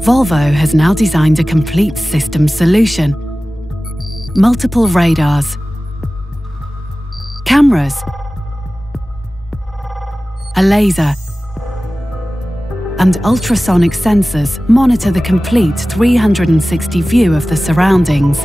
Volvo has now designed a complete system solution. Multiple radars, cameras, a laser, and ultrasonic sensors monitor the complete 360 view of the surroundings.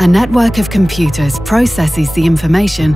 A network of computers processes the information,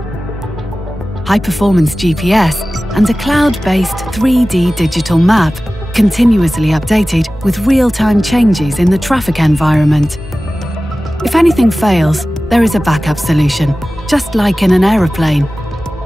high-performance GPS, and a cloud-based 3D digital map, continuously updated with real-time changes in the traffic environment. If anything fails, there is a backup solution, just like in an aeroplane.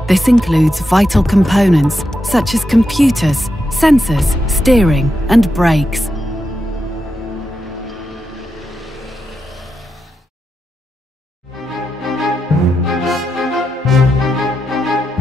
This includes vital components such as computers, sensors, steering and brakes.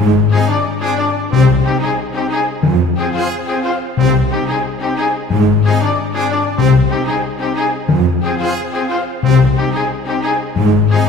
Thank Thank you.